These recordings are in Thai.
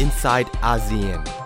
inside ASEAN.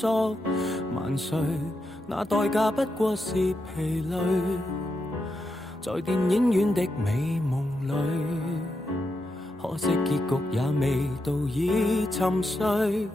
作万岁，那代价不过是疲累。在电影院的美梦里，可惜结局也未到，已沉睡。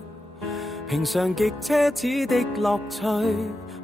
平常极奢侈的乐趣，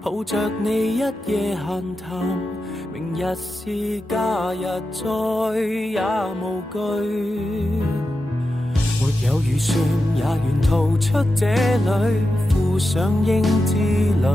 抱着你一夜闲谈，明日是假日，再也无惧。没有预算也愿逃出这里，上英之旅，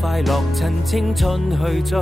快乐趁青春去追，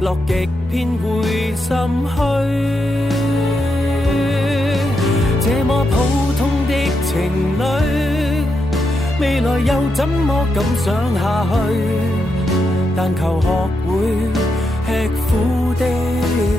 乐极偏会心虚。这么普通的情侣，未来又怎么敢想下去？但求学会吃苦的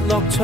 乐趣。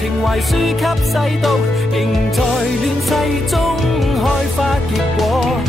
情怀输给世道，仍在乱世中开花结果。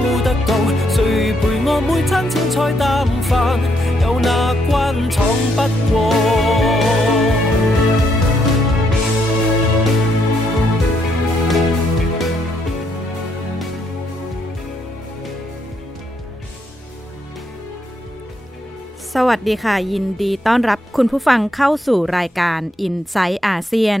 สวัสดีค่ะ ยินดีต้อนรับคุณผู้ฟังเข้าสู่รายการ i n s i ซต์อาเซียน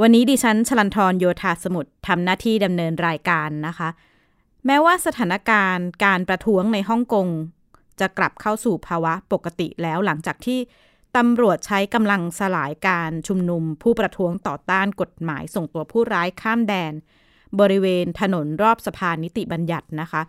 วันนี้ดิฉันชลันทรโยธาสมุทรทำหน้าที่ดำเนินรายการนะคะ แม้ว่าสถานการณ์การประท้วงในฮ่องกง จะกลับเข้าสู่ภาวะปกติแล้วหลังจากที่ตำรวจใช้กำลังสลายการชุมนุมผู้ประท้วงต่อต้านกฎหมายส่งตัวผู้ร้ายข้ามแดน บริเวณถนนรอบสะพานนิติบัญญัตินะคะ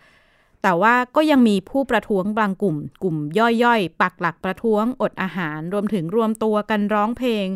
แต่ว่าก็ยังมีผู้ประท้วงบางกลุ่ม กลุ่มย่อยๆ ปักหลักประท้วงอดอาหาร รวมถึงรวมตัวกันร้องเพลง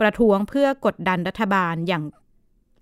ประท้วงเพื่อกดดันรัฐบาลอย่าง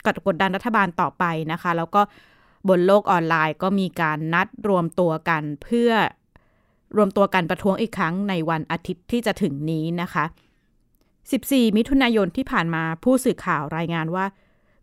กดกดดันรัฐบาลต่อไปนะคะ แล้วก็บนโลกออนไลน์ก็มีการนัดรวมตัวกันเพื่อรวมตัวกันประท้วงอีกครั้งในวันอาทิตย์ที่จะถึงนี้นะคะ 14 มิถุนายนที่ผ่านมาผู้สื่อข่าวรายงานว่า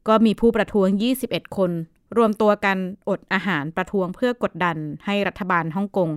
ก็มีผู้ประท้วง 21 คน รวมตัวกันอดอาหารประท้วงเพื่อกดดันให้รัฐบาลฮ่องกง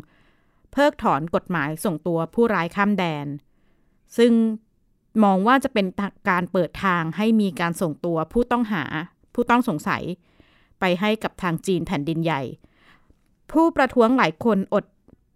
เพิกถอนกฎหมายส่งตัวผู้ร้ายข้ามแดน ซึ่งมองว่าจะเป็นการเปิดทางให้มีการส่งตัวผู้ต้องหาผู้ต้องสงสัย ไปให้กับทางจีนแผ่นดินใหญ่ ผู้ประท้วงหลายคนอด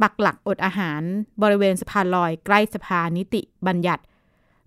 ปักหลักอดอาหารบริเวณสะพานลอยใกล้สะพานนิติบัญญัติ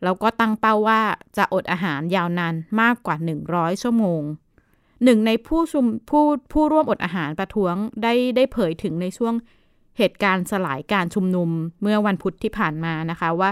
แล้วก็ตั้งเป้าว่าจะอดอาหารยาวนานมากกว่า 100 ชั่วโมง หนึ่งในผู้ชุมผู้ผู้ร่วมอดอาหารประท้วงได้ได้เผยถึงในช่วงเหตุการณ์สลายการชุมนุมเมื่อวันพุธที่ผ่านมานะคะว่า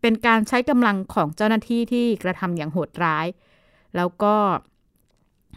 เป็นการใช้กำลังของเจ้าหน้าที่ที่กระทำอย่างโหดร้าย แล้วก็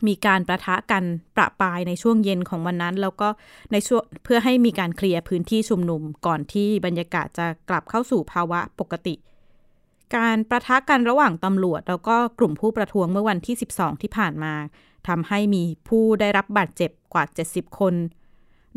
มีการประทะกันประปายในช่วงเย็นของวันนั้น แล้วก็ในช่วงเพื่อให้มีการเคลียร์พื้นที่ชุมนุมก่อนที่บรรยากาศจะกลับเข้าสู่ภาวะปกติ การประทะกันระหว่างตำรวจ แล้วก็กลุ่มผู้ประท้วงเมื่อวันที่ 12 ที่ผ่านมา ทำให้มีผู้ได้รับบาดเจ็บกว่า 70 คน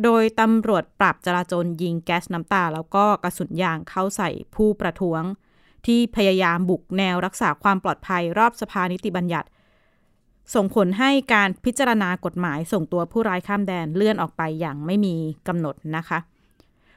โดยตำรวจปราบจราจรยิงแก๊สน้ำตา แล้วก็กระสุนยางเข้าใส่ผู้ประท้วง ที่พยายามบุกแนวรักษาความปลอดภัยรอบสภานิติบัญญัติ ส่งผลให้การพิจารณากฎหมายส่งตัวผู้ร้ายข้ามแดนเลื่อนออกไปอย่างไม่มีกำหนดนะคะ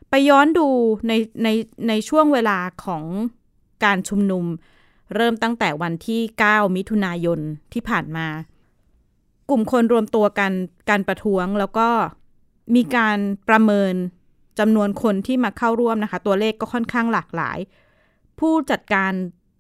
ไปย้อนดูในในในช่วงเวลาของการชุมนุม เริ่มตั้งแต่วันที่ 9 มิถุนายนที่ผ่านมา กลุ่มคนรวมตัวกันการประท้วงแล้วก็มีการประเมินจำนวนคนที่มาเข้าร่วมนะคะ ตัวเลขก็ค่อนข้างหลากหลาย ผู้จัดการ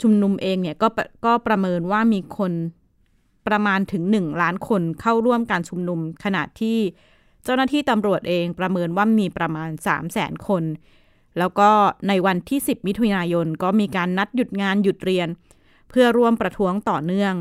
ชุมนุมเองเนี่ยก็ก็ประเมินว่ามีคนประมาณถึงหนึ่งล้านคนเข้าร่วมการชุมนุม ขณะที่เจ้าหน้าที่ตำรวจเองประเมินว่ามีประมาณ 3 0 0แสนคน แล้วก็ในวันที่ 10 มิถุนายนก็มีการนัดหยุดงานหยุดเรียน เพื่อร่วมประท้วงต่อเนื่อง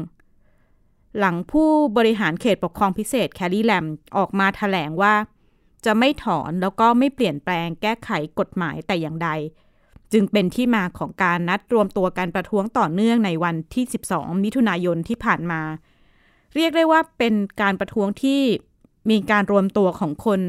หลังผู้บริหารเขตปกครองพิเศษแคลรีแลมออกมาถแถลงว่า จะไม่ถอนแล้วก็ไม่เปลี่ยนแปลงแก้ไขกฎหมายแต่อย่างใด จึงเป็นที่มาของการนัดรวมตัวการประท้วงต่อเนื่องในวันที่ 12 มิถุนายนที่ผ่านมา เรียกได้ว่าเป็นการประท้วงที่มีการรวมตัวของคน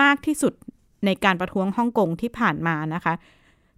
มากที่สุดในการประท้วงฮ่องกงที่ผ่านมานะคะ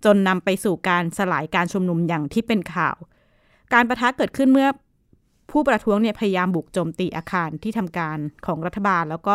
จนนำไปสู่การสลายการชุมนุมอย่างที่เป็นข่าว การประทะเกิดขึ้นเมื่อ ผู้ประท้วงเนี่ยพยายามบุกโจมตีอาคารที่ทำการของรัฐบาล แล้วก็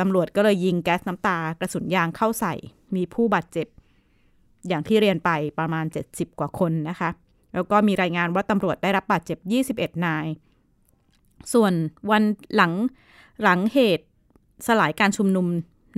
ตำรวจก็เลยยิงแก๊สน้ำตากระสุนยางเข้าใส่ มีผู้บาดเจ็บ อย่างที่เรียนไปประมาณ 70 กว่าคนนะคะ แล้วก็มีรายงานว่าตำรวจได้รับบาดเจ็บ 21 นาย ส่วนวันหลังหลังเหตุสลายการชุมนุม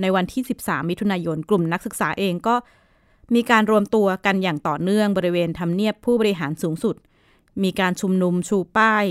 ในวันที่ 13 มิถุนายน กลุ่มนักศึกษาเองก็มีการรวมตัวกันอย่างต่อเนื่องบริเวณทำเนียบผู้บริหารสูงสุด มีการชุมนุมชูป้าย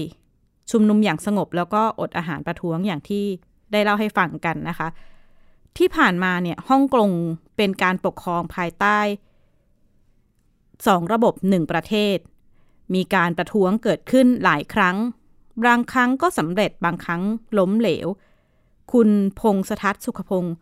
ชุมนุมอย่างสงบแล้วก็อดอาหารประท้วงอย่างที่ได้เล่าให้ฟังกันนะคะ ที่ผ่านมาเนี่ยฮ่องกงเป็นการปกครองภายใต้สองระบบหนึ่งประเทศ มีการประท้วงเกิดขึ้นหลายครั้ง บางครั้งก็สำเร็จบางครั้งล้มเหลว คุณพงษทัศน์สุขพงศ์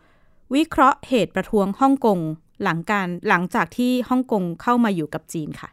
วิเคราะห์เหตุประท้วงฮ่องกงหลังการหลังจากที่ฮ่องกงเข้ามาอยู่กับจีนค่ะ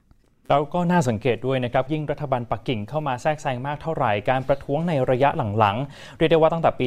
แล้วก็น่าสังเกตด้วยนะครับ ยิ่งรัฐบาลปักกิ่งเข้ามาแทรกแซงมากเท่าไหร่ การประท้วงในระยะหลังๆ เรียกได้ว่าตั้งแต่ปี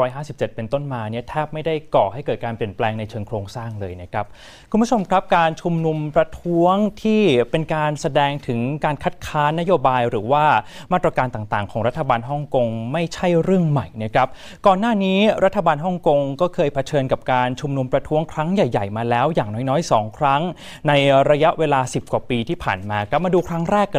2557 เป็นต้นมาเนี่ยแทบไม่ได้ก่อให้เกิดการเปลี่ยนแปลงในเชิงโครงสร้างเลยนะครับ คุณผู้ชมครับการชุมนุมประท้วงที่เป็นการแสดงถึงการคัดค้านนโยบาย หรือว่ามาตรการต่างๆ ของรัฐบาลฮ่องกงไม่ใช่เรื่องใหม่นะครับ ก่อนหน้านี้รัฐบาลฮ่องกงก็เคยเผชิญกับการชุมนุมประท้วงครั้งใหญ่ ๆ มาแล้วอย่างน้อยๆ 2 ครั้ง ในระยะเวลา 10 กว่าปีที่ผ่านมาครับมาดูครั้งแรกกั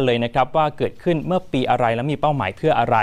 นเลยนะครับว่าเกิดขึ้นเมื่อปีอะไรและมีเป้าหมายเพื่ออะไร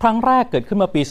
ครั้งแรกเกิดขึ้นเมื่อปี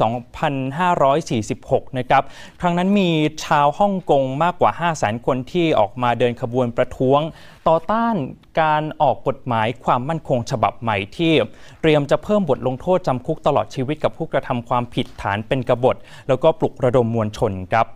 2546 นะครับครั้งนั้นมีชาวฮ่องกงมากกว่า 5 0 0 0 0 0 คนที่ออกมาเดินขบวนประท้วง ต่อต้านการออกกฎหมายความมั่นคงฉบับใหม่ที่ เตรียมจะเพิ่มบทลงโทษจำคุกตลอดชีวิตกับผู้กระทำความผิดฐานเป็นกบฏ แล้วก็ปลุกระดมมวลชนครับ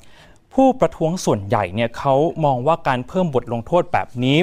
ผู้ประท้วงส่วนใหญ่เนี่ยเขามองว่าการเพิ่มบทลงโทษแบบนี้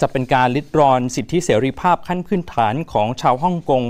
จะเป็นการลิดรอนสิทธิเสรีภาพขั้นพื้นฐานของชาวฮ่องกง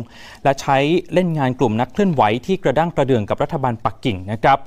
และใช้เล่นงานกลุ่มนักเคลื่อนไหวที่กระด้างกระเดืองกับรัฐบาลปักกิ่งนะครับ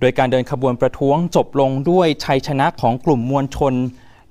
โดยการเดินขบวนประท้วงจบลงด้วยชัยชนะของกลุ่มมวลชน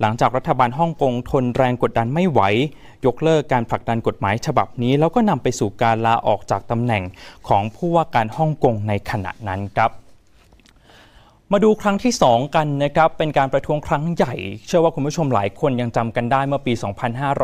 หลังจากรัฐบาลฮ่องกงทนแรงกดดันไม่ไหว ยกเลิกการผลักดันกฎหมายฉบับนี้ แล้วก็นำไปสู่การลาออกจากตำแหน่งของผู้ว่าการฮ่องกงในขณะนั้นครับ มาดูครั้งที่ 2 กันนะครับ เป็นการประท้วงครั้งใหญ่ เชื่อว่าคุณผู้ชมหลายคนยังจำกันได้เมื่อปี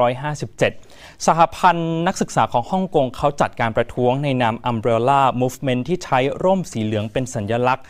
2557 สหพันธ์นักศึกษาของฮ่องกงเขาจัดการประท้วงในนาม Umbrella Movement ที่ใช้ร่มสีเหลืองเป็นสัญลักษณ์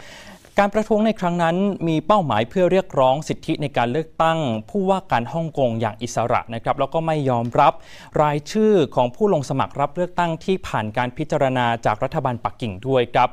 การประท้วงในครั้งนั้นมีเป้าหมายเพื่อเรียกร้องสิทธิในการเลือกตั้ง ผู้ว่าการฮ่องกงอย่างอิสระนะครับแล้วก็ไม่ยอมรับรายชื่อของผู้ลงสมัครรับเลือกตั้งที่ผ่านการพิจารณาจากรัฐบาลปักกิ่งด้วยครับ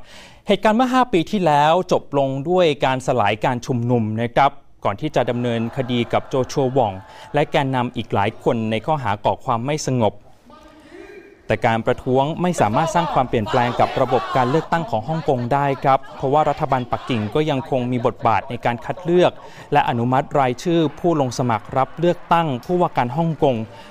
เหตุการณ์เมื่อ 5 ปีที่แล้วจบลงด้วยการสลายการชุมนุมนะครับก่อนที่จะดำเนินคดีกับโจชัวว่อง และแกนนำอีกหลายคนในข้อหาก่อความไม่สงบ แต่การประท้วงไม่สามารถสร้างความเปลี่ยนแปลงกับระบบการเลือกตั้งของฮ่องกงได้ครับ เพราะว่ารัฐบาลปักกิ่งก็ยังคงมีบทบาทในการคัดเลือก และอนุมัติรายชื่อผู้ลงสมัครรับเลือกตั้ง ผู้ว่าการฮ่องกง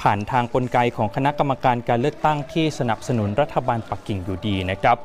ผ่านทางกลไกของคณะกรรมการการเลือกตั้งที่สนับสนุนรัฐบาลปักกิ่งอยู่ดีนะครับ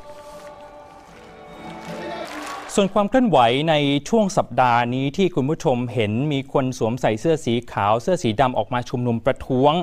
ส่วนความเคลื่อนไหวในช่วงสัปดาห์นี้ที่คุณผู้ชมเห็นมีคนสวมใส่เสื้อสีขาว เสื้อสีดำออกมาชุมนุมประท้วง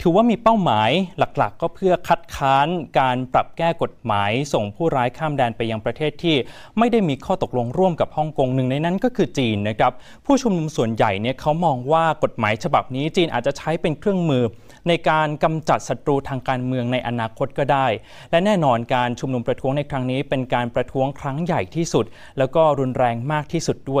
ถือว่ามีเป้าหมายหลักๆ ก็เพื่อคัดค้านการปรับแก้กฎหมาย ส่งผู้ร้ายข้ามแดนไปยังประเทศที่ ไม่ได้มีข้อตกลงร่วมกับฮ่องกงหนึ่งในนั้นก็คือจีนนะครับผู้ชุมนุมส่วนใหญ่เนี่ยเขามองว่ากฎหมายฉบับนี้จีนอาจจะใช้เป็นเครื่องมือ ในการกำจัดศัตรูทางการเมืองในอนาคตก็ได้ และแน่นอนการชุมนุมประท้วงในครั้งนี้เป็นการประท้วงครั้งใหญ่ที่สุด แล้วก็รุนแรงมากที่สุดด้ว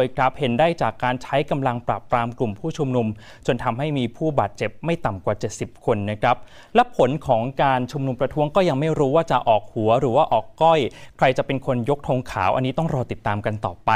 ยครับ เห็นได้จากการใช้กำลังปราบปรามกลุ่มผู้ชุมนุม จนทำให้มีผู้บาดเจ็บไม่ต่ำกว่า 70 คนนะครับและผลของการชุมนุมประท้วงก็ยังไม่รู้ว่าจะออกหัวหรือว่าออกก้อย ใครจะเป็นคนยกธงขาว อันนี้ต้องรอติดตามกันต่อไป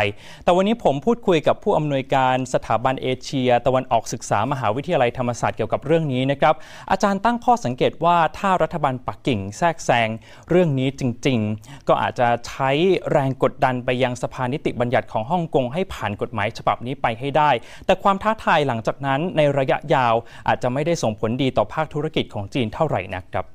แต่วันนี้ผมพูดคุยกับผู้อำนวยการสถาบันเอเชีย ตะวันออกศึกษามหาวิทยาลัยธรรมศาสตร์เกี่ยวกับเรื่องนี้นะครับอาจารย์ตั้งข้อสังเกตว่าถ้ารัฐบาลปักกิ่งแทรกแซงเรื่องนี้จริง ๆ ก็อาจจะใช้แรงกดดันไปยังสภานิติบัญญัติของฮ่องกงให้ผ่านกฎหมายฉบับนี้ไปให้ได้ แต่ความท้าทายหลังจากนั้นในระยะยาวอาจจะไม่ได้ส่งผลดีต่อภาคธุรกิจของจีนเท่าไหร่นักครับ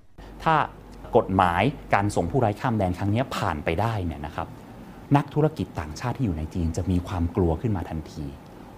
ถ้ากฎหมายการส่งผู้ไร้ข้ามแดนครั้งนี้ผ่านไปได้เนี่ยนะครับนักธุรกิจต่างชาติที่อยู่ในจีนจะมีความกลัวขึ้นมาทันที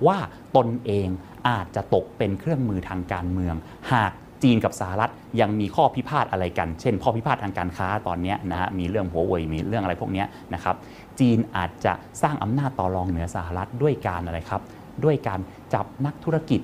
ว่าตนเองอาจจะตกเป็นเครื่องมือทางการเมือง หาก จีนกับสหรัฐยังมีข้อพิพาทอะไรกัน เช่น ข้อพิพาททางการค้าตอนนี้นะฮะมีเรื่องหัวเว่ยมีเรื่องอะไรพวกนี้นะครับจีนอาจจะสร้างอำนาจต่อรองเหนือสหรัฐด้วยการอะไรครับ ด้วยการจับนักธุรกิจ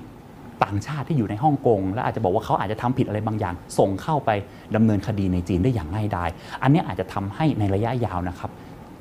ต่างชาติที่อยู่ในฮ่องกง และอาจจะบอกว่าเขาอาจจะทำผิดอะไรบางอย่าง ส่งเข้าไปดำเนินคดีในจีนได้อย่างง่ายดาย อันนี้อาจจะทำให้ในระยะยาวนะครับ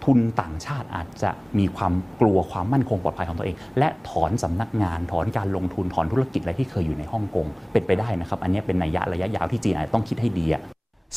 ทุนต่างชาติอาจจะมีความกลัวความมั่นคงปลอดภัยของตัวเอง และถอนสำนักงานถอนการลงทุนถอนธุรกิจอะไรที่เคยอยู่ในฮ่องกงเป็นไปได้นะครับ อันนี้เป็นนัยยะระยะยาวที่จีนอาจจะต้องคิดให้ดี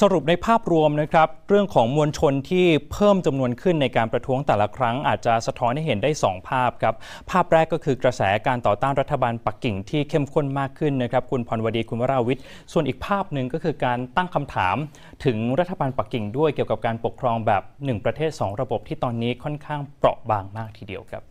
สรุปในภาพรวมนะครับเรื่องของมวลชนที่เพิ่มจำนวนขึ้นในการประท้วงแต่ละครั้ง อาจจะสะท้อนให้เห็นได้ 2 ภาพครับภาพแรกก็คือกระแสการต่อต้านรัฐบาลปักกิ่งที่เข้มข้นมากขึ้นนะครับคุณพรวดีคุณวราวิทย์ส่วนอีกภาพหนึ่งก็คือการตั้งคำถาม ถึงรัฐบาลปักกิ่งด้วยเกี่ยวกับการปกครองแบบ 1 ประเทศ 2 ระบบที่ตอนนี้ค่อนข้างเปราะบางมากทีเดียวครับ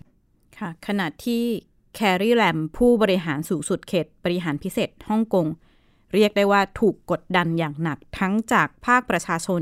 ค่ะขณะที่แครีแลมผู้บริหารสูงสุดเขตบริหารพิเศษฮ่องกง เรียกได้ว่าถูกกดดันอย่างหนักทั้งจากภาคประชาชน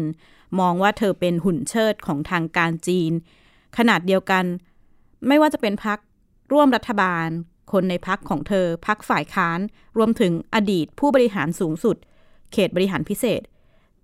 มองว่าเธอเป็นหุ่นเชิดของทางการจีน ขนาดเดียวกัน ไม่ว่าจะเป็นพักร่วมรัฐบาล คนในพักของเธอพักฝ่ายค้าน รวมถึงอดีตผู้บริหารสูงสุด เขตบริหารพิเศษ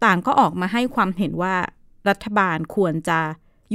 ต่างก็ออกมาให้ความเห็นว่ารัฐบาลควรจะ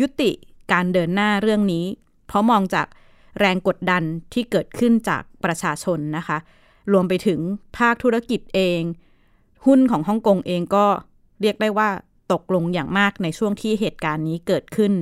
ยุติการเดินหน้าเรื่องนี้ เพราะมองจากแรงกดดันที่เกิดขึ้นจากประชาชนนะคะ รวมไปถึงภาคธุรกิจเอง หุ้นของฮ่องกงเองก็เรียกได้ว่าตกลงอย่างมากในช่วงที่เหตุการณ์นี้เกิดขึ้น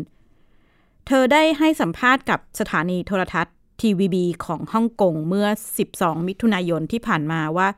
เธอได้ให้สัมภาษณ์กับสถานีโทรทัศน์ทีวีบีของฮ่องกงเมื่อ 12 มิถุนายนที่ผ่านมาว่า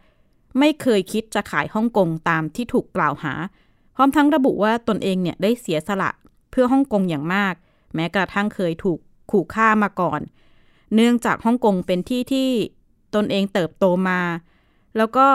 ไม่เคยคิดจะขายฮ่องกงตามที่ถูกกล่าวหา พร้อมทั้งระบุว่าตนเองเนี่ยได้เสียสละเพื่อฮ่องกงอย่างมาก แม้กระทั่งเคยถูกขู่ฆ่ามาก่อน เนื่องจากฮ่องกงเป็นที่ที่ ตนเองเติบโตมา แล้วก็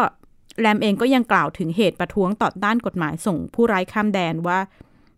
แรมเองก็ยังกล่าวถึงเหตุประท้วงต่อต้านกฎหมายส่งผู้ไร้ข้ามแดนว่า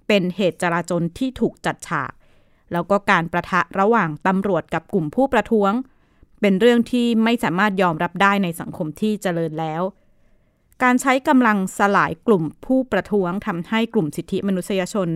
เป็นเหตุจราจนที่ถูกจัดฉาก แล้วก็การประทะระหว่างตำรวจกับกลุ่มผู้ประท้วง เป็นเรื่องที่ไม่สามารถยอมรับได้ในสังคมที่เจริญแล้ว การใช้กำลังสลายกลุ่มผู้ประท้วงทำให้กลุ่มสิทธิมนุษยชน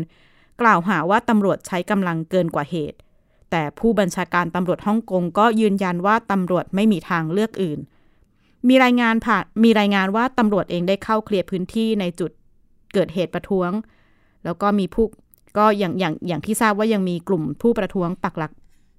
กล่าวหาว่าตำรวจใช้กำลังเกินกว่าเหตุ แต่ผู้บัญชาการตำรวจฮ่องกงก็ยืนยันว่าตำรวจไม่มีทางเลือกอื่น มีรายงานผ่านมีรายงานว่าตำรวจเองได้เข้าเคลียร์พื้นที่ในจุดเกิดเหตุประท้วง แล้วก็มีผู้ก็อย่างอย่างอย่างที่ทราบว่ายังมีกลุ่มผู้ประท้วงปักหลัก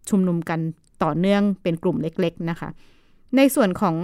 ชุมนุมกันต่อเนื่องเป็นกลุ่มเล็ก ๆนะคะ ในส่วนของ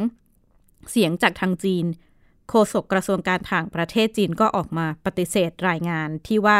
เสียงจากทางจีน โฆษกกระทรวงการต่างประเทศจีนก็ออกมาปฏิเสธรายงานที่ว่า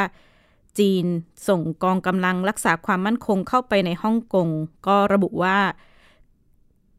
จีน ส่งกองกำลังรักษาความมั่นคงเข้าไปในฮ่องกง ก็ระบุว่า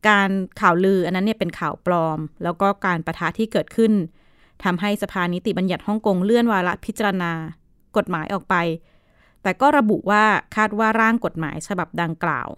การข่าวลืออันนั้นเนี่ยเป็นข่าวปลอม แล้วก็การประทะที่เกิดขึ้นทำให้สภานิติบัญญัติฮ่องกงเลื่อนวาระพิจารณา กฎหมายออกไป แต่ก็ระบุว่าคาดว่าร่างกฎหมายฉบับดังกล่าว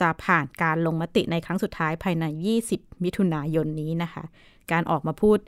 จะผ่านการลงมติในครั้งสุดท้ายภายใน 20 มิถุนายนนี้นะคะ การออกมาพูด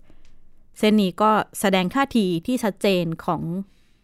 เส้นนี้ก็แสดงท่าทีที่ชัดเจนของ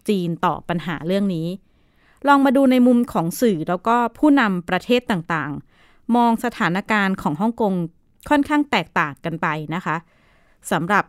จีนต่อปัญหาเรื่องนี้ ลองมาดูในมุมของสื่อแล้วก็ผู้นำประเทศต่างๆ มองสถานการณ์ของฮ่องกงค่อนข้างแตกต่างกันไปนะคะสำหรับ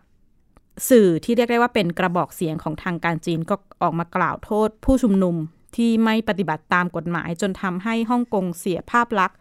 สื่อที่เรียกได้ว่าเป็นกระบอกเสียงของทางการจีนก็ออกมากล่าวโทษ ผู้ชุมนุมที่ไม่ปฏิบัติตามกฎหมายจนทำให้ฮ่องกงเสียภาพลักษณ์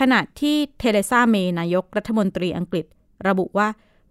ขณะที่เทเลซาเมย์นายกรัฐมนตรีอังกฤษ ระบุว่า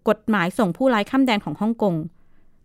กฎหมายส่งผู้ร้ายข้ามแดนของฮ่องกง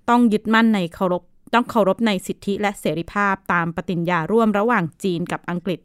ต้องยึดมั่นในเคารพ ต้องเคารพในสิทธิและเสรีภาพตามปฏิญญาร่วมระหว่างจีนกับอังกฤษ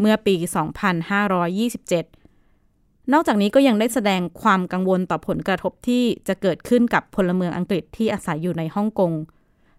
เมื่อปี 2527 นอกจากนี้ก็ยังได้แสดงความกังวลต่อผลกระทบที่จะเกิดขึ้นกับพลเมืองอังกฤษที่อาศัยอยู่ในฮ่องกง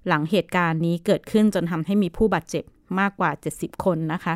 หลังเหตุการณ์นี้เกิดขึ้นจนทำให้มีผู้บาดเจ็บมากกว่า 70 คนนะคะ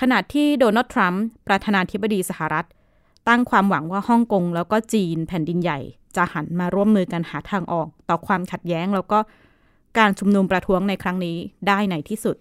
ขณะที่โดนัลด์ทรัมป์ประธานาธิบดีสหรัฐ ตั้งความหวังว่าฮ่องกงแล้วก็จีนแผ่นดินใหญ่ จะหันมาร่วมมือกันหาทางออก ต่อความขัดแย้งแล้วก็ การชุมนุมประท้วงในครั้งนี้ได้ในที่สุด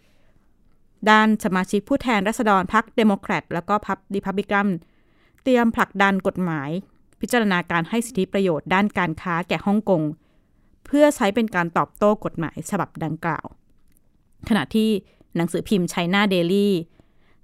ด้านสมาชิกผู้แทนราษฎรพรรคเดโมแครตแล้วก็พรรครีพับลิกันเตรียมผลักดันกฎหมาย พิจารณาการให้สิทธิประโยชน์ด้านการค้าแก่ฮ่องกง เพื่อใช้เป็นการตอบโต้กฎหมายฉบับดังกล่าว ขณะที่หนังสือพิมพ์ไชน่าเดลี่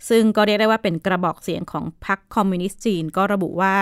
ซึ่งก็เรียกได้ว่าเป็นกระบอกเสียงของพรรคคอมมิวนิสต์จีน ก็ระบุว่า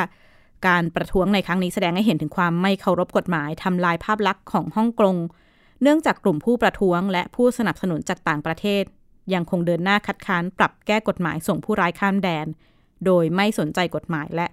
การประท้วงในครั้งนี้แสดงให้เห็นถึงความไม่เคารพกฎหมายทำลายภาพลักษณ์ของฮ่องกง เนื่องจากกลุ่มผู้ประท้วง และผู้สนับสนุนจากต่างประเทศ ยังคงเดินหน้าคัดค้านปรับแก้กฎหมายส่งผู้ร้ายข้ามแดน โดยไม่สนใจกฎหมายและ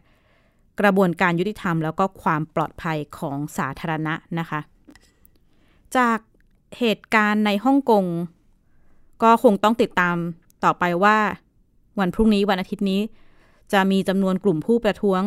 กระบวนการยุติธรรม แล้วก็ความปลอดภัยของสาธารณะนะคะ จากเหตุการณ์ในฮ่องกงก็คงต้องติดตามต่อไปว่า วันพรุ่งนี้วันอาทิตย์นี้ จะมีจำนวนกลุ่มผู้ประท้วง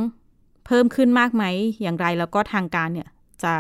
เพิ่มขึ้นมากไหมอย่างไรแล้วก็ทางการเนี่ยจะ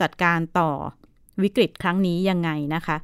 จัดการต่อ วิกฤตครั้งนี้ยังไงนะคะ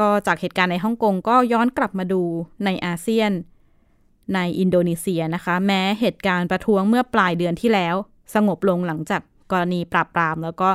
ก็จากเหตุการณ์ในฮ่องกงก็ย้อนกลับมาดูในอาเซียน ในอินโดนีเซียนะคะ แม้เหตุการณ์ประท้วงเมื่อปลายเดือนที่แล้ว สงบลงหลังจากกรณีปราบปราม แล้วก็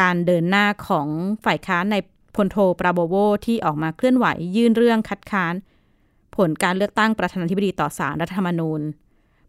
การเดินหน้าของฝ่ายค้านในพลโทปราโบโวที่ออกมาเคลื่อนไหวยื่นเรื่องคัดค้าน ผลการเลือกตั้งประธานาธิบดีต่อสารรัฐธรรมนูญ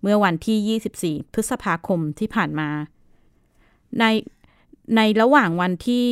เมื่อวันที่ 24 พฤษภาคมที่ผ่านมา ใน ในระหว่างวันที่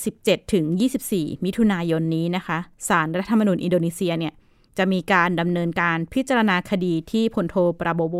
17 ถึง 24 มิถุนายนนี้นะคะสารรัฐธรรมนูญอินโดนีเซียเนี่ยจะมีการดำเนินการพิจารณาคดีที่พลโทปราโบโว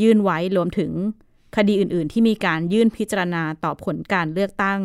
ยื่นไว้รวมถึงคดีอื่น ๆ ที่มีการยื่นพิจารณาต่อผลการเลือกตั้ง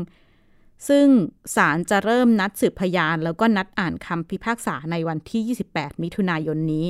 ซึ่งศาลจะเริ่มนัดสืบพยาน แล้วก็นัดอ่านคำพิพากษาในวันที่ 28 มิถุนายนนี้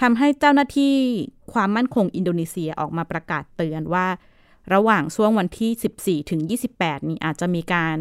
ทำให้เจ้าหน้าที่ความมั่นคงอินโดนีเซียออกมาประกาศเตือนว่า ระหว่างช่วงวันที่ 14 ถึง 28 นี้อาจจะมีการ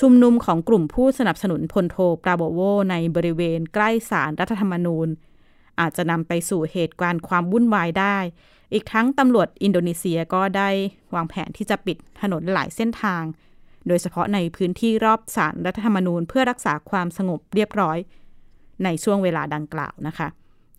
ชุมนุมของกลุ่มผู้สนับสนุนพลโทปราโบโวในบริเวณใกล้ศาลรรัฐธรรมนูญ อาจจะนำไปสู่เหตุการณ์ความวุ่นวายได้ อีกทั้งตำรวจอินโดนีเซียก็ได้วางแผนที่จะปิดถนนหลายเส้นทาง โดยเฉพาะในพื้นที่รอบศาลรรัฐธรรมนูญ เพื่อรักษาความสงบเรียบร้อย ในช่วงเวลาดังกล่าวนะคะ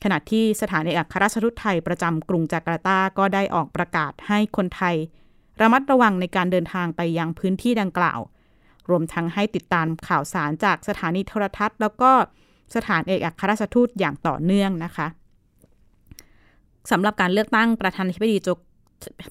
ขณะที่สถานเอกอัครราชทูตไทยประจำกรุงจาการ์ตาก็ได้ออกประกาศให้คนไทย ระมัดระวังในการเดินทางไปยังพื้นที่ดังกล่าว รวมทั้งให้ติดตามข่าวสารจากสถานีโทรทัศน์ แล้วก็สถานเอกอัครราชทูตอย่างต่อเนื่องนะคะสำหรับการเลือกตั้งประธานาธิบดีโจ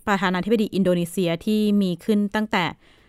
ประธานาธิบดีอินโดนีเซียที่มีขึ้นตั้งแต่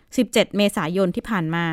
17 เมษายนที่ผ่านมา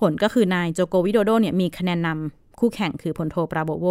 ผลก็คือนายโจโกวิโดโดเนี่ยมีคะแนนนำคู่แข่งคือพลโทปราโบโว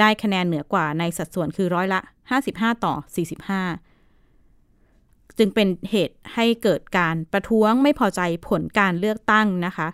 ได้คะแนนเหนือกว่าในสัดส่วนคือร้อยละ 55 ต่อ 45 จึงเป็นเหตุให้เกิดการประท้วงไม่พอใจผลการเลือกตั้งนะคะ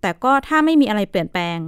แต่ก็ถ้าไม่มีอะไรเปลี่ยนแปลง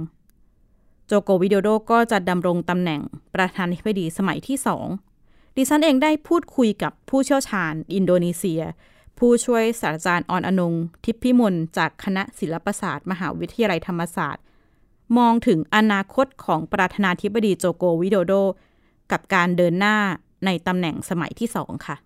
โจโกวิโดโดก็จะดำรงตำแหน่งประธานาธิบดีสมัยที่สองดิฉันเองได้พูดคุยกับผู้เชี่ยวชาญอินโดนีเซีย ผู้ช่วยศาสตราจารย์อรอนงค์ ทิพพิมลจากคณะศิลปศาสตร์ มหาวิทยาลัยธรรมศาสตร์ มองถึงอนาคตของประธานาธิบดีโจโกวิโดโด กับการเดินหน้าในตำแหน่งสมัยที่สองค่ะ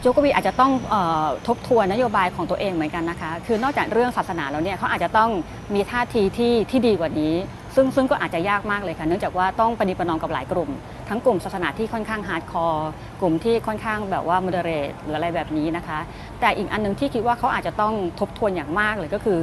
โจโกวีอาจจะต้องเอ่อทบทวนนโยบายของตัวเองเหมือนกันนะคะ คือนอกจากเรื่องศาสนาแล้วเนี่ยเขาอาจจะต้องมีท่าทีที่ที่ดีกว่านี้ ซึ่งซึ่งก็อาจจะยากมากเลยค่ะ เนื่องจากว่าต้องประนีประนอมกับหลายกลุ่ม ทั้งกลุ่มศาสนาที่ค่อนข้าง hardcoreกลุ่มที่ค่อนข้างแบบว่า moderate หรืออะไรแบบนี้นะคะ แต่อีกอันนึงที่คิดว่าเขาอาจจะต้องทบทวนอย่างมากเลยก็คือ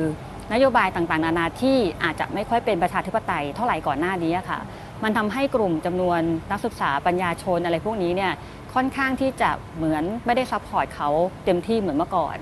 นโยบายต่างๆ นานาที่อาจจะไม่ค่อยเป็นประชาธิปไตยเท่าไหร่ก่อนหน้านี้ค่ะ มันทำให้กลุ่มจำนวนนักศึกษาปัญญาชนอะไรพวกนี้เนี่ยค่อนข้างที่จะเหมือนไม่ได้ support เขาเต็มที่เหมือนเมื่อก่อน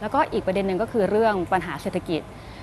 แล้วก็อีกประเด็นหนึ่งก็คือเรื่องปัญหาเศรษฐกิจ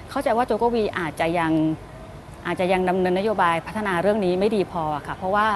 เข้าใจว่าโจโกวีอาจจะยังอาจจะยังดำเนินนโยบายพัฒนาเรื่องนี้ไม่ดีพอค่ะ เพราะว่า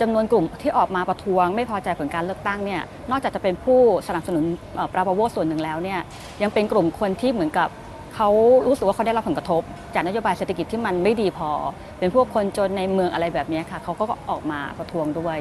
จำนวนกลุ่มที่ออกมาประท้วง ไม่พอใจผลการเลือกตั้งเนี่ยนอกจากจะเป็นผู้สนับสนุนปราบโวส่วนหนึ่งแล้วเนี่ยยังเป็นกลุ่มคนที่เหมือนกับ เขารู้สึกว่าเขาได้รับผลกระทบ จากนโยบายเศรษฐกิจที่มันไม่ดีพอ เป็นพวกคนจนในเมืองอะไรแบบนี้ค่ะเขาก็ออกมาประท้วงด้วย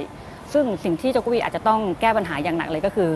ซึ่งสิ่งที่โจกวีอาจจะต้องแก้ปัญหาอย่างหนักเลยก็คือ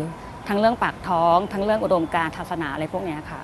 ทั้งเรื่องปากท้อง ทั้งเรื่องอุดมการศาสนาอะไรพวกนี้ค่ะ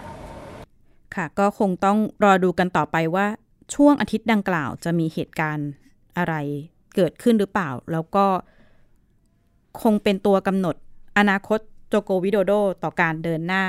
ค่ะก็คงต้องรอดูกันต่อไปว่า ช่วงอาทิตย์ดังกล่าวจะมีเหตุการณ์อะไรเกิดขึ้นหรือเปล่า แล้วก็คงเป็นตัวกำหนดอนาคตโจโกวิโดโดต่อการเดินหน้า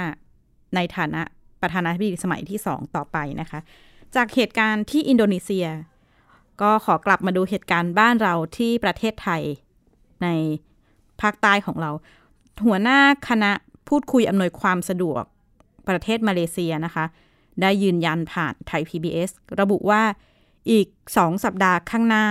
ในฐานะ ประธานาธิบดีสมัยที่สองต่อไปนะคะ จากเหตุการณ์ที่อินโดนีเซีย ก็ขอกลับมาดูเหตุการณ์บ้านเราที่ประเทศไทยในภาคใต้ของเรา หัวหน้าคณะพูดคุยอำนวยความสะดวกประเทศมาเลเซียนะคะ ได้ยืนยันผ่านไทย PBS ระบุว่าอีกสองสัปดาห์ข้างหน้า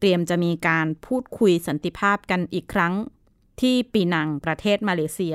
เตรียมจะมีการพูดคุยสันติภาพกันอีกครั้งที่ปีนังประเทศมาเลเซีย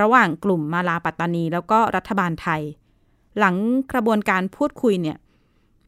ระหว่างกลุ่มมาลาปัตตานี แล้วก็รัฐบาลไทย หลังกระบวนการพูดคุยเนี่ย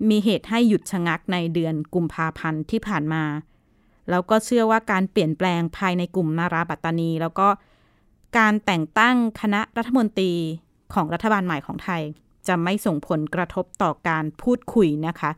มีเหตุให้หยุดชะงักในเดือนกุมภาพันธ์ที่ผ่านมา แล้วก็เชื่อว่าการเปลี่ยนแปลงภายในกลุ่มนาราปัตตานี แล้วก็การแต่งตั้งคณะรัฐมนตรีของรัฐบาลใหม่ของไทย จะไม่ส่งผลกระทบต่อการพูดคุยนะคะ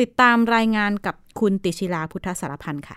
ติดตามรายงานกับคุณติชิลาพุทธสารพันธ์ค่ะ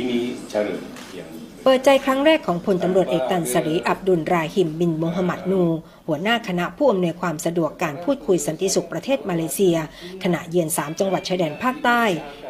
Ini cara yang เปิดใจครั้งแรกของพลตำรวจเอกตันสรีอับดุลราฮิมบินโมฮัมหมัดนู หัวหน้าคณะผู้อำนวยความสะดวกการพูดคุยสันติสุขประเทศมาเลเซีย ขณะเยือนสามจังหวัดชายแดนภาคใต้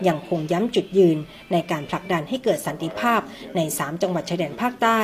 ยังคงย้ำจุดยืนในการผลักดันให้เกิดสันติภาพในสามจังหวัดชายแดนภาคใต้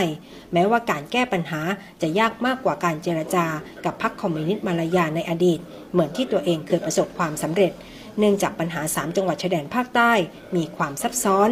แม้ว่าการแก้ปัญหาจะยากมากกว่าการเจรจา กับพรรคคอมมิวนิสต์มาลายาในอดีต เหมือนที่ตัวเองเคยประสบความสำเร็จ เนื่องจากปัญหา 3 จังหวัดชายแดนภาคใต้มีความซับซ้อน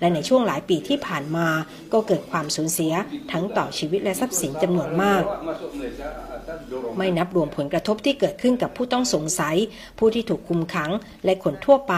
และในช่วงหลายปีที่ผ่านมา ก็เกิดความสูญเสียทั้งต่อชีวิตและทรัพย์สินจำนวนมาก ไม่นับรวมผลกระทบที่เกิดขึ้นกับผู้ต้องสงสัย ผู้ที่ถูกคุมขังและคนทั่วไป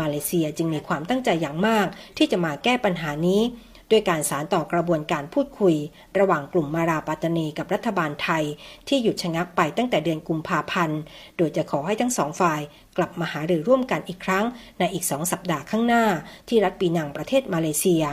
มาเลเซียจึงมีความตั้งใจอย่างมาก ที่จะมาแก้ปัญหานี้ด้วยการสารต่อกระบวนการพูดคุย ระหว่างกลุ่มมาราปัตนีกับรัฐบาลไทย ที่หยุดชะงักไปตั้งแต่เดือนกุมภาพันธ์ โดยจะขอให้ทั้งสองฝ่าย กลับมาหารือร่วมกันอีกครั้ง ในอีกสองสัปดาห์ข้างหน้า ที่รัฐปีนังประเทศมาเลเซีย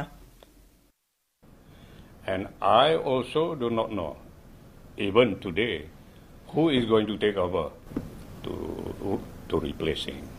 and I also do not know even today who is going to take over to to replace him.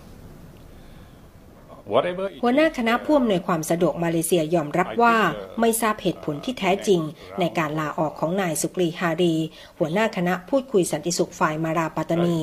Whatever it หัวหน้าคณะผู้อำนวยความสะดวกมาเลเซียยอมรับว่าไม่ทราบเหตุผลที่แท้จริง ในการลาออกของนายสุกรีฮารีหัวหน้าคณะพูดคุยสันติสุขฝ่ายมาราปัตตานี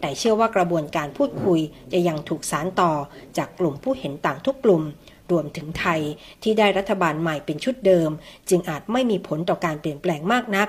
แต่เชื่อว่ากระบวนการพูดคุยจะยังถูกสานต่อจากกลุ่มผู้เห็นต่างทุกกลุ่มรวมถึงไทยที่ได้รัฐบาลใหม่เป็นชุดเดิม จึงอาจไม่มีผลต่อการเปลี่ยนแปลงมากนัก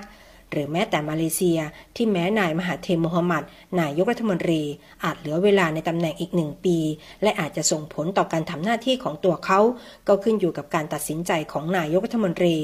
หรือแม้แต่มาเลเซีย ที่แม้นายมหาเทมโมฮัมหมัดนายกรัฐมนตรี อาจเหลือเวลาในตำแหน่งอีกหนึ่งปี และอาจจะส่งผลต่อการทำหน้าที่ของตัวเขา ก็ขึ้นอยู่กับการตัดสินใจของนายกรัฐมนตรี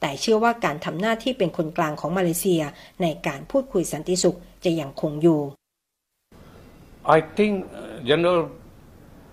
แต่เชื่อว่าการทำหน้าที่เป็นคนกลางของมาเลเซีย ในการพูดคุยสันติสุขจะยังคงอยู่ I think uh, General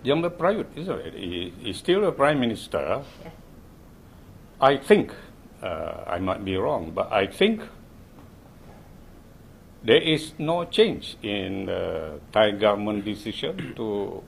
General Prayut is he, he's still a prime minister. I think uh, I might be wrong, but I think there is no change in the Thai government decision to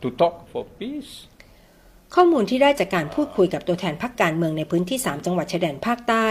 to talk for peace. ข้อมูลที่ได้จากการพูดคุยกับตัวแทนพรรคการเมืองในพื้นที่ 3 จังหวัดชายแดนภาคใต้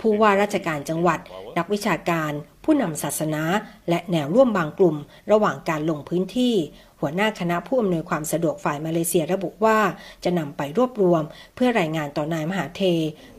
ผู้ว่าราชการจังหวัด นักวิชาการ ผู้นำศาสนา และแนวร่วมบางกลุ่ม ระหว่างการลงพื้นที่ หัวหน้าคณะผู้อำนวยความสะดวกฝ่ายมาเลเซียระบุว่า จะนำไปรวบรวม เพื่อรายงานต่อนายมหาเท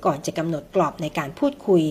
ก่อนจะกำหนดกรอบในการพูดคุย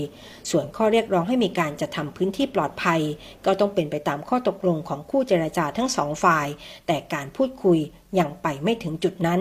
ส่วนข้อเรียกร้องให้มีการจัดทำพื้นที่ปลอดภัย ก็ต้องเป็นไปตามข้อตกลงของคู่เจรจาทั้งสองฝ่าย แต่การพูดคุยยังไปไม่ถึงจุดนั้น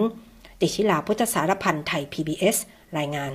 ติชิลาพุทธสารพันธ์ไทย PBS รายงาน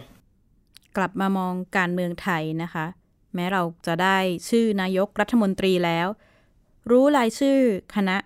กลับมามองการเมืองไทยนะคะ แม้เราจะได้ชื่อนายกรัฐมนตรีแล้ว รู้รายชื่อคณะ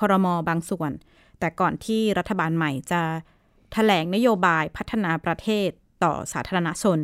ครมบางส่วน แต่ก่อนที่รัฐบาลใหม่จะถแถลงนโยบายพัฒนาประเทศต่อสาธารณชน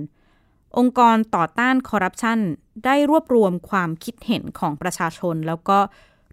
องค์กรต่อต้านคอร์รัปชันได้รวบรวมความคิดเห็นของประชาชน แล้วก็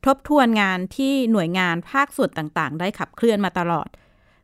ทบทวนงานที่หน่วยงานภาคส่วนต่างๆ ได้ขับเคลื่อนมาตลอด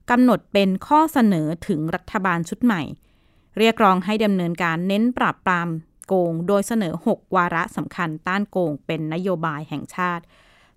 กำหนดเป็นข้อเสนอถึงรัฐบาลชุดใหม่ เรียกร้องให้ดำเนินการเน้นปราบปรามโกง โดยเสนอ 6 วาระสำคัญต้านโกงเป็นนโยบายแห่งชาติ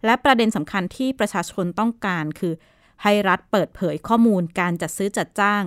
และประเด็นสำคัญที่ประชาชนต้องการคือ ให้รัฐเปิดเผยข้อมูลการจัดซื้อจัดจ้าง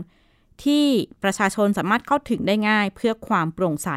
ที่ประชาชนสามารถเข้าถึงได้ง่ายเพื่อความโปร่งใส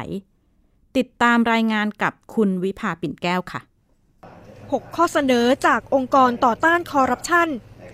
ติดตามรายงานกับคุณวิภาปิ่นแก้วค่ะ 6 ข้อเสนอจากองค์กรต่อต้านคอร์รัปชัน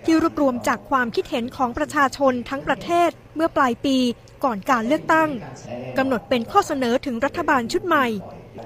ที่รวบรวมจากความคิดเห็นของประชาชนทั้งประเทศเมื่อปลายปีก่อนการเลือกตั้งกำหนดเป็นข้อเสนอถึงรัฐบาลชุดใหม่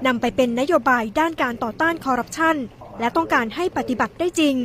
นำไปเป็นนโยบายด้านการต่อต้านคอร์รัปชัน และต้องการให้ปฏิบัติได้จริง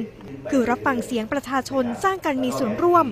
คือรับฟังเสียงประชาชนสร้างการมีส่วนร่วม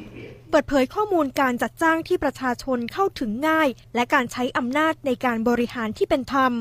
เปิดเผยข้อมูลการจัดจ้างที่ประชาชนเข้าถึงง่าย และการใช้อำนาจในการบริหารที่เป็นธรรม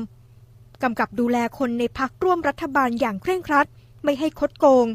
กำกับดูแลคนในพักร่วมรัฐบาลอย่างเคร่งครัด ไม่ให้คดโกง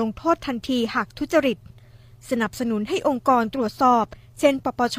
ลงโทษทันทีหากทุจริต สนับสนุนให้องค์กรตรวจสอบ เช่น ปปช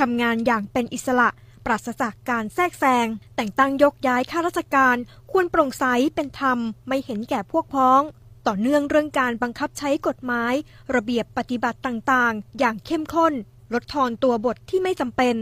ทำงานอย่างเป็นอิสระ ปราศจากการแทรกแซง แต่งตั้งยกย้ายข้าราชการ ควรโปร่งใสเป็นธรรม ไม่เห็นแก่พวกพ้อง ต่อเนื่องเรื่องการบังคับใช้กฎหมาย ระเบียบปฏิบัติต่างๆ อย่างเข้มข้น ลดทอนตัวบทที่ไม่จำเป็น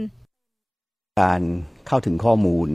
การเข้าถึงข้อมูล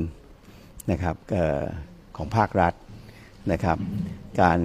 นะครับออของภาครัฐนะครับ การ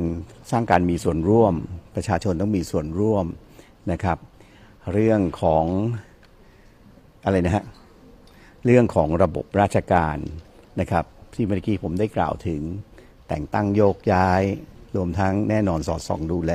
สร้างการมีส่วนร่วม ประชาชนต้องมีส่วนร่วมนะครับ เรื่องของอะไรนะฮะ เรื่องของระบบราชการนะครับที่เมื่อกี้ผมได้กล่าวถึง แต่งตั้งโยกย้าย รวมทั้งแน่นอนสอดส่องดูแล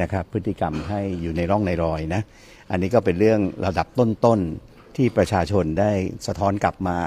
นะครับพฤติกรรมให้อยู่ในร่องในรอยนะอันนี้ก็เป็นเรื่องระดับต้นๆที่ประชาชนได้สะท้อนกลับมา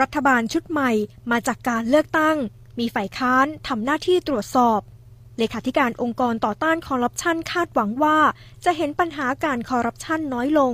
รัฐบาลชุดใหม่มาจากการเลือกตั้ง มีฝ่ายค้านทำหน้าที่ตรวจสอบเลขาธิการองค์กรต่อต้านคอร์รัปชันคาดหวังว่า จะเห็นปัญหาการคอร์รัปชันน้อยลง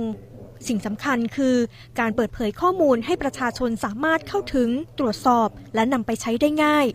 สิ่งสำคัญคือการเปิดเผยข้อมูลให้ประชาชนสามารถเข้าถึง ตรวจสอบ และนำไปใช้ได้ง่าย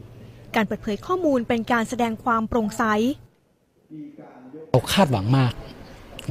การเปิดเผยข้อมูลเป็นการแสดงความโปร่งใสเราคาดหวังมาก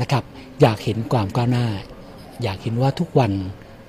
นะครับ อยากเห็นความก้าวหน้า อยากเห็นว่าทุกวัน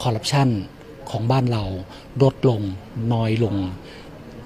คอร์รัปชันของบ้านเราลดลงน้อยลง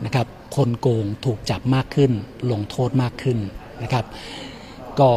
นะครับ คนโกงถูกจับมากขึ้น ลงโทษมากขึ้นนะครับ ก็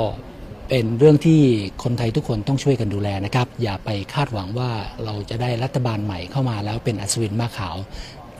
เป็นเรื่องที่คนไทยทุกคนต้องช่วยกันดูแลนะครับ อย่าไปคาดหวังว่าเราจะได้รัฐบาลใหม่เข้ามาแล้วเป็นอัศวินมาขาว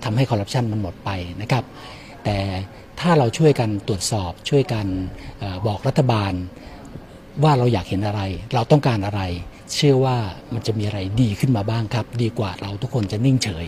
ทำให้คอร์รัปชันมันหมดไปนะครับ แต่ถ้าเราช่วยกันตรวจสอบช่วยกันออบอกรัฐบาล ว่าเราอยากเห็นอะไร เราต้องการอะไร เชื่อว่ามันจะมีอะไรดีขึ้นมาบ้างครับ ดีกว่าเราทุกคนจะนิ่งเฉย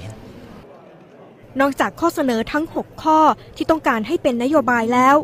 นอกจากข้อเสนอทั้ง 6 ข้อที่ต้องการให้เป็นนโยบายแล้ว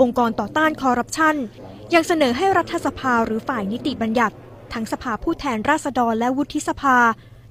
องค์กรต่อต้านคอร์รัปชัน ยังเสนอให้รัฐสภาหรือฝ่ายนิติบัญญัติ ทั้งสภาผู้แทนราษฎรและวุฒิสภา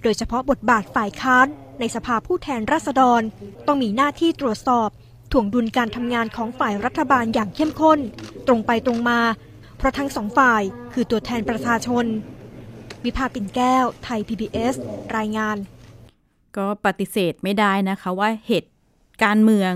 โดยเฉพาะบทบาทฝ่ายค้านในสภาผู้แทนราษฎร ต้องมีหน้าที่ตรวจสอบถ่วงดุลการทำงานของฝ่ายรัฐบาลอย่างเข้มข้น ตรงไปตรงมา เพราะทั้งสองฝ่ายคือตัวแทนประชาชน วิภาปิ่นแก้ว ไทย PBS รายงาน ก็ปฏิเสธไม่ได้นะคะว่าเหตุการเมือง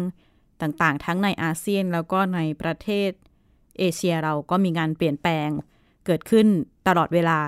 ต่างๆ ทั้งในอาเซียนแล้วก็ในประเทศ เอเชียเราก็มีงานเปลี่ยนแปลงเกิดขึ้นตลอดเวลา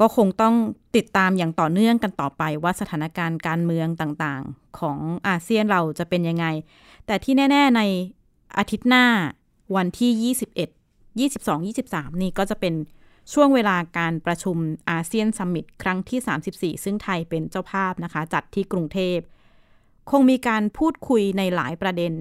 ก็คงต้องติดตามอย่างต่อเนื่องกันต่อไปว่าสถานการณ์การเมืองต่างๆ ของอาเซียนเราจะเป็นยังไง แต่ที่แน่ ๆ ในอาทิตย์หน้าวันที่ 21 22 23 นี่ก็จะเป็นช่วงเวลาการประชุมอาเซียนซัมมิตครั้งที่ 34 ซึ่งไทยเป็นเจ้าภาพนะคะ จัดที่กรุงเทพ คงมีการพูดคุยในหลายประเด็น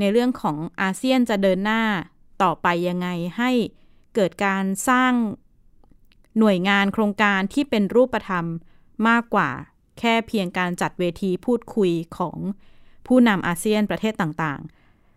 ในเรื่องของอาเซียนจะเดินหน้า ต่อไปยังไงให้เกิดการสร้างหน่วยงานโครงการที่เป็นรูปธรรมมากกว่าแค่เพียงการจัดเวทีพูดคุยของผู้นำอาเซียนประเทศต่าง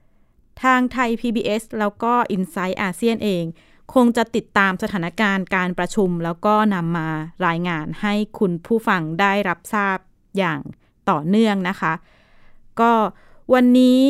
ๆ ทางไทย PBS แล้วก็ i n s i ซต์อาเซียนเอง คงจะติดตามสถานการณ์การประชุม แล้วก็นำมารายงานให้คุณผู้ฟังได้รับทราบอย่างต่อเนื่องนะคะ ก็วันนี้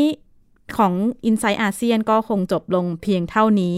ของ i n s i ซต์อาเซียนก็คงจบลงเพียงเท่านี้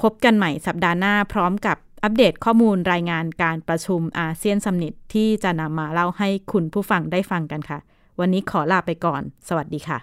พบกันใหม่สัปดาห์หน้าพร้อมกับอัปเดตข้อมูลรายงานการประชุมอาเซียน Summit ที่จะนำมาเล่าให้คุณผู้ฟังได้ฟังกันค่ะ วันนี้ขอลาไปก่อน สวัสดีค่ะ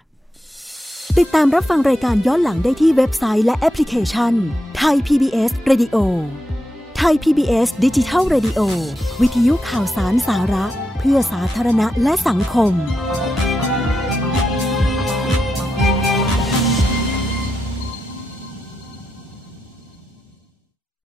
ติดตามรับฟังรายการย้อนหลังได้ที่เว็บไซต์และแอปพลิเคชันไทย PBS Radio ไทย PBS ดิจิทัล Radio วิทยุข่าวสารสาระ เพื่อสาธารณะและสังคม